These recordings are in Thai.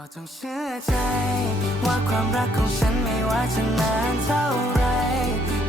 ก็จงเชื่อใจ ว่าความรักของฉันไม่ว่าจะนานเท่าไร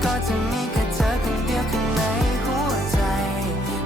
ก็จะมีแค่เธอคนเดียวข้างในหัวใจ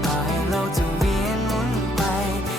ต่อให้โลกจะเวียนหมุนไป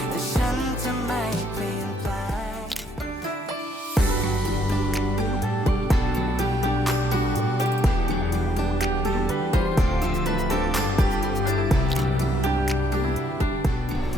แต่ฉันจะไม่เปลี่ยนแปลง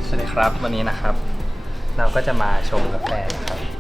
สวัสดีครับวันนี้นะครับ เราก็จะมาชมกาแฟนะครับ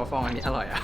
ว่าฟองอันนี้อร่อยอะ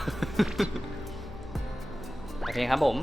โอเคครับผม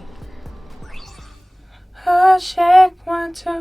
เช็ควันเธอ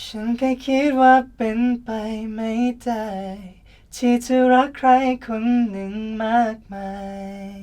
ฉันแค่คิดว่าเป็นไปไม่ได้ ที่จะรักใครคนหนึ่งมากมาย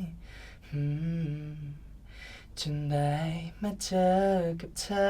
อืมจนได้มาเจอกับเธอ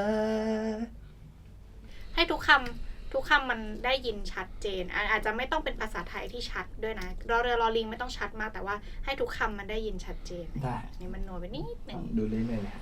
ให้ทุกคำ ทุกคำมันได้ยินชัดเจนอาอาจจะไม่ต้องเป็นภาษาไทยที่ชัดด้วยนะรอเรือรอลิงไม่ต้องชัดมากแต่ว่าให้ทุกคำมันได้ยินชัดเจนได้นี่มันนัวไปนิดหนึ่งดูเรื่อยๆนะ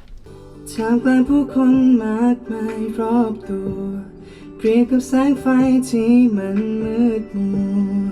ท่ามกลางผู้คนมากมายรอบตัวเปรียบกับแสงไฟที่มันมืดมัว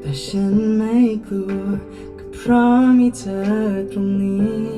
แต่ฉันไม่กลัวก็เพราะมีเธอตรงนี้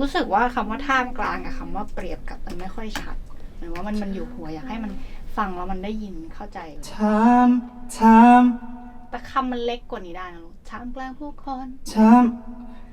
รู้สึกว่าคำว่าท่ามกลางกับคำว่าเปรียบกับมันไม่ค่อยชัดเหมือนว่ามันมันอยู่หัวอยากให้มันฟังแล้วมันได้ยินเข้าใจถามถามแต่คำมันเล็กกว่านี้ได้นะลูกท่ามกลางผู้คนถาม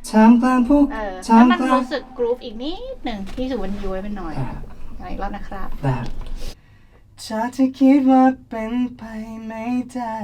ถามกลางผู้เออถาให้มมันกลางรู้สึกกรูฟอีกนิดหนึ่งที่สุวรรณย้วยไปหน่อยอ่าเอาอีกรอบนะครับ แบบจากที่คิดว่าเป็นไปไม่ได้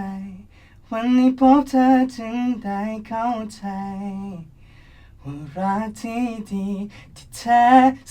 วันนี้พบเธอจึงได้เข้าใจ ว่ารักที่ดีที่แท้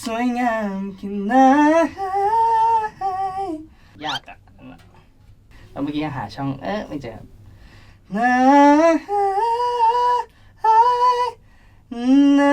สวยงามแค่ไหนยากอะแล้วเมื่อกี้หาช่องเอ๊ะไม่เจอนะนะ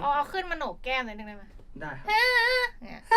เอาเอาขึ้นมาโหนกแก้มเลยนึงได้ไหมได้ครับ เนี่ยเอ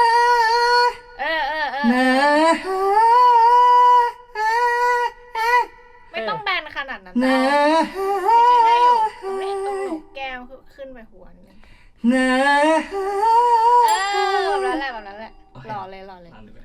อเออเออนะ ไปหัวนิดนึงนะเออแบบนั้นแหละแบบนั้นแหละรอเลยรอเลยลองดูกัน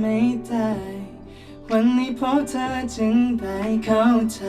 ไม่ได้วันนี้พบเธอจึงได้เข้าใจ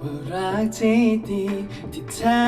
ว่ารักที่ดีที่แท้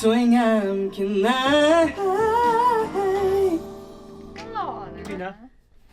สวยงามแค่ไหนก็หล่อดีนะนะ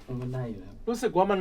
มันก็ได้อยู่ครับรู้สึกว่ามัน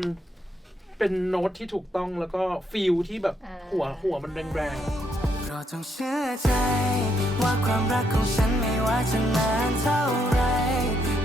เป็นโน้ตที่ถูกต้องแล้วก็ฟีลที่แบบอ่าหัวหัวมันแรงเราจงเชื่อใจ ว่าความรักของฉันไม่ว่าจะนานเท่าไร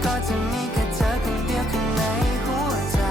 ก็จะมีแค่เธอคนเดียวข้างในหัวใจ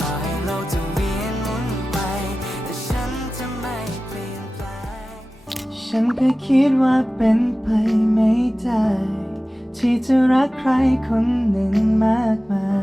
ต่อให้โลกจะเวียนหมุนไป แต่ฉันจะไม่เปลี่ยนแปลงฉันก็คิดว่าเป็นไปไม่ได้ ที่จะรักใครคนหนึ่งมากมาย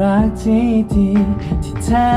รักที่ดีที่แท้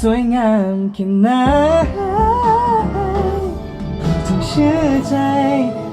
สวยงามแค่ไหนจงเชื่อใจ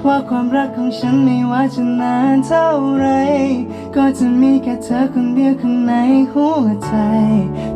ว่าความรักของฉันไม่ว่าจะนานเท่าไร ก็จะมีแค่เธอคนเดียวข้างในหัวใจ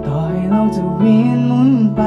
ต่อให้เราจะเวียนหมุนไป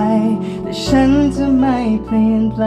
แต่ฉันจะไม่เปลี่ยนแปล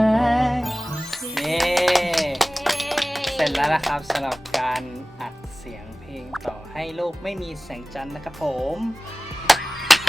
ง เย้ เสร็จแล้วนะครับสำหรับการ ให้โลกไม่มีแสงจันทร์นะครับผม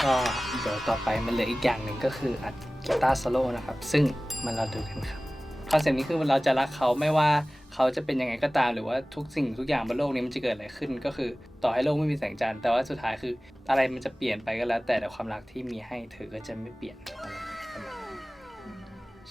ก็เดี๋ยวต่อไปมันเหลืออีกอย่างหนึ่งก็คืออัดกีตาร์โซโล่นะครับ ซึ่งมันเราดูกันครับคอนเซ็ปต์นี้คือเราจะรักเขาไม่ว่าเขาจะเป็นยังไงก็ตามหรือว่าทุกสิ่งทุกอย่างบนโลกนี้มันจะเกิดอะไรขึ้น ก็คือต่อให้โลกไม่มีแสงจันทร์แต่ว่าสุดท้ายคืออะไรมันจะเปลี่ยนไปก็แล้ว แต่แต่ความรักที่มีให้เธอก็จะไม่เปลี่ยน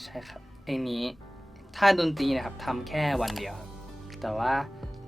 ใช่ครับเพลงนี้ถ้าดนตรีนะครับทำแค่วันเดียว แต่ว่า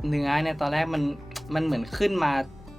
เนื้อเนี่ยตอนแรกมัน มันเหมือนขึ้นมา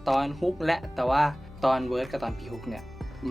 ตอนฮุกและแต่ว่าตอนเวิร์ดกับตอนพีฮุกเนี่ย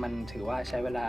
มันถือว่าใช้เวลา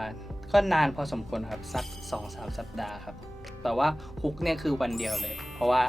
ก็นานพอสมควรครับ สัก 2-3 สัปดาห์ครับ แต่ว่าฮุกเนี่ยคือวันเดียวเลย เพราะว่า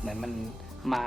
เหมือนมันมา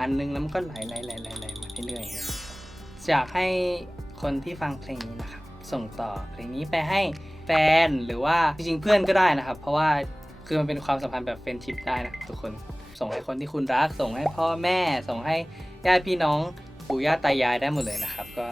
อันนึงแล้วมันก็ไหลไหลไหลไหลมาเรื่อยๆอยางนี้ครับอยากให้คนที่ฟังเพลงนี้นะครับ ส่งต่อเพลงนี้ไปให้แฟนหรือว่าจริงๆเพื่อนก็ได้นะครับ เพราะว่าคือมันเป็นความสัมพันธ์แบบเฟรนชิพได้นะทุกคน ส่งให้คนที่คุณรัก ส่งให้พ่อแม่ ส่งให้ญาติพี่น้องปู่ย่าตายายได้หมดเลยนะครับ ก็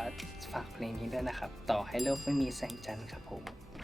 ฝากเพลงนี้ด้วยนะครับ ต่อให้โลกไม่มีแสงจันทร์ครับผม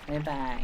บ๊ายบาย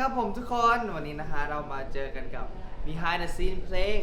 ครับผมทุกคนวันนี้นะคะเรามาเจอกันกับ Behind the Scene เพลง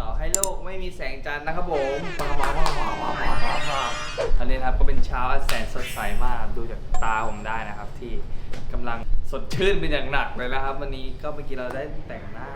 ต่อให้โลกไม่มีแสงจันทร์นะครับผมตอนนี้นะครับก็เป็นเช้าอันแสนสดใสมากดูจากตาผมได้นะครับ ที่กำลังสดชื่นเป็นอย่างหนักเลยนะครับ วันนี้ก็เมื่อกี้เราได้แต่งหน้า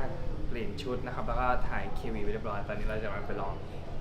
เปลี่ยนชุดนะครับ แล้วก็ถ่ายเควีไปเรียบร้อยตอนนี้เราจะมาไปลอง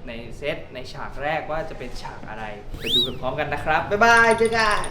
ในเซตในฉากแรกว่าจะเป็นฉากอะไร ไปดูกันพร้อมกันนะครับบ๊ายบายเจอกัน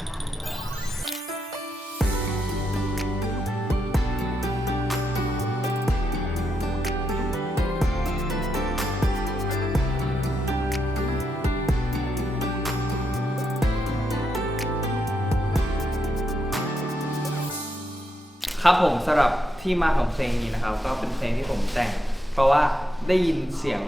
ครับผมสำหรับที่มาของเพลงนี้นะครับ ก็เป็นเพลงที่ผมแต่ง เพราะว่าได้ยินเสียง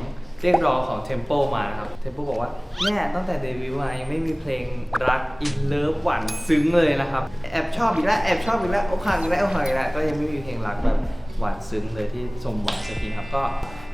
เรียกร้องของ Tempo มานะครับ Tempo บอกว่าเนี่ยตั้งแต่เดบิวต์มายังไม่มีเพลงรักอินเลิฟหวานซึ้งเลยนะครับ แอบชอบอีกแล้วแอบชอบอีกแล้วโอกหักอีกแล้วโอกหักอีกแล้วก็ยังไม่มีเพลงรักแบบหวานซึ้งเลยที่สมหวังสักทีครับก็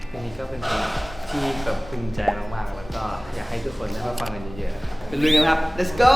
เพลงนี้ก็เป็นเพลงที่แบบพึงใจมากๆ แล้วก็อยากให้ทุกคนได้มาฟังกันเยอะๆนะครับเป็นเรื่องครับ let's go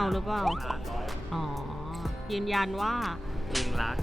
เหงาหรือเปล่า อ๋อ ยืนยันว่าเพลงรัก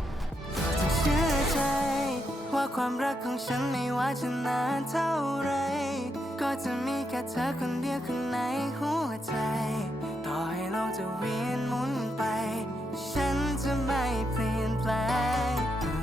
จะเชื่อใจว่าความรักของฉันไม่ว่าจะนานเท่าไร ก็จะมีแค่เธอคนเดียวข้างในหัวใจ ต่อให้โลกจะเวียนหมุนไป ฉันจะไม่เปลี่ยนแปลง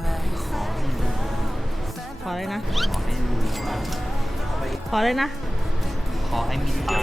เลยแสงดาวแสนขอเลยนะขอเลยนะ ขอให้มีตา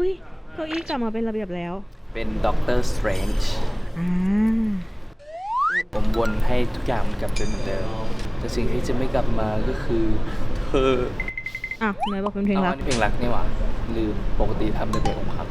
อุ้ยเก้าอี้กลับมาเป็นระเบียบแล้ว เป็นด็อกเตอร์สเตรนจ์อ่าผมวนให้ทุกอย่างมันกลับเป็นเหมือนเดิม แต่สิ่งที่จะไม่กลับมาก็คือเธออะไหนบอกเป็นเพลงรักอาอันนี้เพลงรักนี่หว่าลืมปกติทำแต่เพลงอกหัก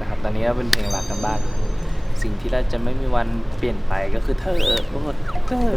นะครับ ตอนนี้ก็เป็นเพลงรักกันบ้างสิ่งที่เราจะไม่มีวันเปลี่ยนไปก็คือเธอโอ้เธอ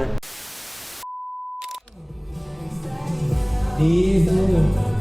ดีสุดเข้า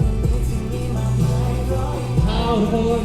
ทุกคน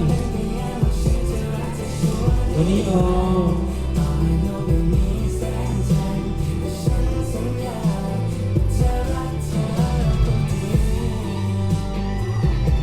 วันนี้ออก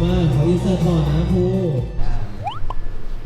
มาขออินเสิร์ตก่อนนะครู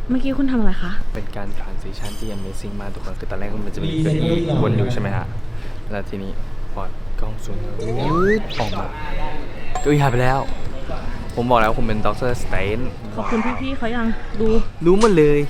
เมื่อกี้คุณทำอะไรคะ เป็นการ transition ที่ amazing มากทุกคนคือตอนแรกมันจะมีเป็นวนอยู่ใช่ไหมฮะ แล้วทีนี้พอกล้องซูมยืดออกมาเก็อีหายไปแล้ว ผมบอกแล้วผมเป็นด็อกเตอร์สเตนขอบคุณพี่ๆเขายังดูรู้มดเลย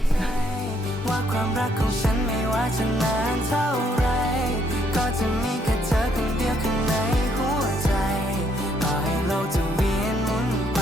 ว่าความรักของฉันไม่ว่าจะนานเท่าไร ก็จะมีแค่เธอคนเดียวข้างในหัวใจต่อให้โลกจะเวียนหมุนไป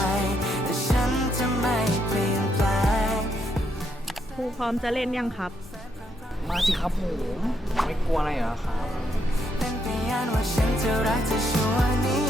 แต่ฉันจะไม่เปลี่ยนแปลง ครูพร้อมจะเล่นยังครับ มาสิครับผม ไม่กลัวอะไรเหรอครับ เป็นพยานว่าฉันจะรักเธอชั่วนิ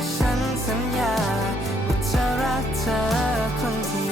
แต่ฉันสัญญาว่าจะรักเธอคนเดี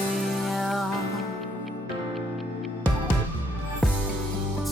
ยว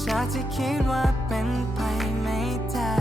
จากที่คิดว่าเป็นไปไม่ได้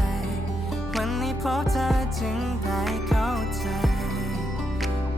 วันนี้พบเธอจึงได้เข้าใจ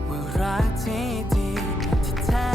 ว่ารักที่ดีที่แท้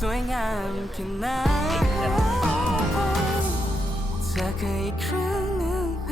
สวยงามแค่ไหนเธอคืออีกครั้งหนึ่งใน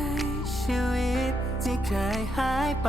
ชีวิต ที่เคยหายไป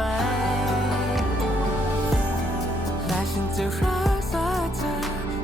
และฉันจะรักษาเธอ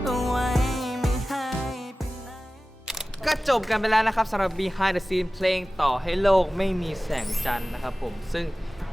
เอาไว้ไม่ให้ไปไหน ก็จบกันไปแล้วนะครับสำหรับ Behind the Scene เพลงต่อให้โลกไม่มีแสงจันทร์นะครับผมซึ่ง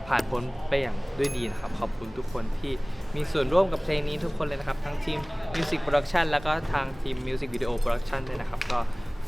ผ่านพ้นไปอย่างด้วยดีนะครับ ขอบคุณทุกคนที่มีส่วนร่วมกับเพลงนี้ทุกคนเลยนะครับ ทั้งทีม Music Production แล้วก็ทางทีม Music Video Production ด้วยนะครับ ก็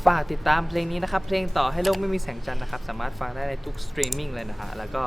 ฝากติดตามเพลงนี้นะครับ เพลงต่อให้โลกไม่มีแสงจันทร์นะครับ สามารถฟังได้ในทุกสตรีมมิ่งเลยนะฮะแล้วก็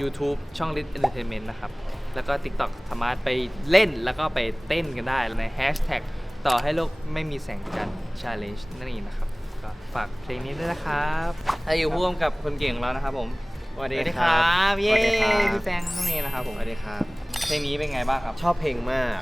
YouTube ช่อง Lit Entertainment นะครับ แล้วก็ TikTok สามารถไปเล่นแล้วก็ไปเต้นกันได้ใน Hashtag ต่อให้โลกไม่มีแสงจันทร์ Challenge นั่นเองนะครับก็ฝากเพลงนี้ด้วยนะครับถ้าอยู่ร่วมกับคนเก่งของเรานะครับผมสวัสดีสวัสดีคครัรับบเย้สวัสดีครับ พี่แฟงน้องเนนะครับผมสวัสดีครับ เพลงนี้เป็นไงบ้างครับ ชอบเพลงมาก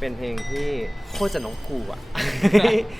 เป็นเพลงที่โคตรจะน้องภูอะ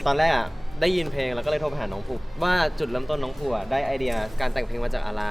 ตอนแรกอะ ได้ยินเพลงแล้วก็เลยโทรไปหาน้องภูว่าจุดเริ่มต้นน้องภูอะได้ไอเดียการแต่งเพลงมาจากอะไร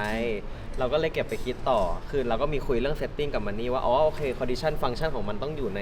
เราก็เลยเก็บไปคิดต่อ คือเราก็มีคุยเรื่องเซตติ้งกับมันนี่ว่าอ๋อโอเคคอนดิชันฟังก์ชันของมันต้องอยู่ใน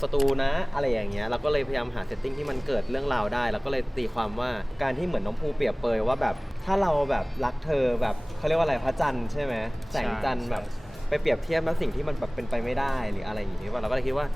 สตูนะอะไรอย่างเงี้ยเราก็เลยพยายามหาเซตติ้งที่มันเกิดเรื่องราวได้แล้วก็เลยตีความว่าการที่เหมือนน้องภูเปรียบเปยว่าแบบถ้าเราแบบรักเธอแบบเขาเรียกว่าอะไรพระจันทร์ใช่ไหมแสงจันทร์แบบไปเปรียบเทียบแล้วสิ่งที่มันแบบเป็นไปไม่ได้หรืออะไรอย่างนี้ยว่าเราก็เลยคิดว่า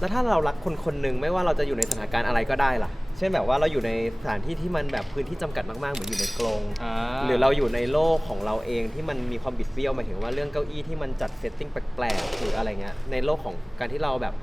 แล้วถ้าเรารักคนคนหนึ่งไม่ว่าเราจะอยู่ในสถานการณ์อะไรก็ได้ล่ะ เช่นแบบว่าเราอยู่ในสถานที่ที่มันแบบพื้นที่จำกัดมากๆเหมือนอยู่ในกรงอ่า หรือเราอยู่ในโลกของเราเองที่มันมีความบิดเบี้ยวหมายถึงว่าเรื่องเก้าอี้ที่มันจัดเซตติ้งแปลกๆหรืออะไรเงี้ยในโลกของการที่เราแบบ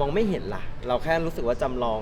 มองไม่เห็นล่ะ เราแค่รู้สึกว่าจำลอง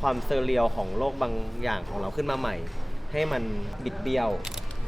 ความเซอร์เรียลของโลกบางอย่างของเราขึ้นมาใหม่ ให้มันบิดเบี้ยว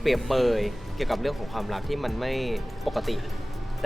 เปรียบเปยเกี่ยวกับเรื่องของความรักที่มันไม่ปกติ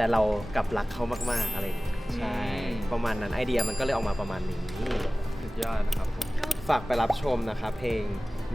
แต่เรากลับรักเขามาก ๆ อะไรอย่างเงี้ยใช่อืมประมาณนั้นไอเดียมันก็เลยออกมาประมาณนี้ สุดยอดนะครับผม ฝากไปรับชมนะครับเพลง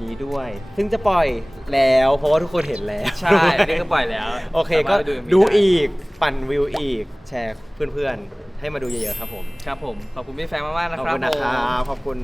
นี้ด้วย ซึ่งจะปล่อยแล้วเพราะว่าทุกคนเห็นแล้วใช่ นี่ก็ปล่อยแล้วโอเคก็สามารถไปดูได้อีก ปั่นวิวอีก แชร์เพื่อน ๆ ให้มาดูเยอะ ๆ ครับผม ครับผม ขอบคุณพี่แฟงมากๆนะขอบครับคุณนะคผมรับขอบคุณ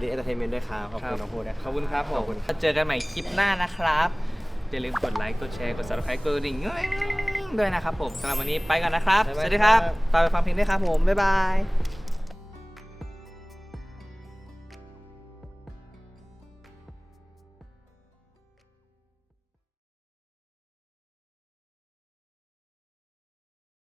รีเอนเตอร์เทนเมนต์ด้วยครับ ขอบคุณน้องพูดด้วยขอบคุณครับผขอมบคุณครับถ้าเจอกันใหม่คลิปหน้านะครับ อย่าลืมกดไลค์ กดแชร์ กด subscribe กดกระดิ่ง ด้วยนะครับผมสำหรับวันนี้ไปก่อนนะครับบ๊ายบายสวัสดีครับครับฝากไปฟังเพลงด้วยครับผม บ๊ายบาย